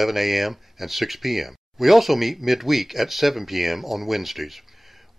11 a.m. and 6 p.m. We also meet midweek at 7 p.m. on Wednesdays.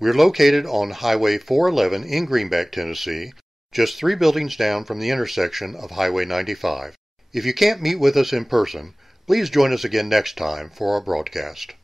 We're located on Highway 411 in Greenback, Tennessee, just three buildings down from the intersection of Highway 95. If you can't meet with us in person, please join us again next time for our broadcast.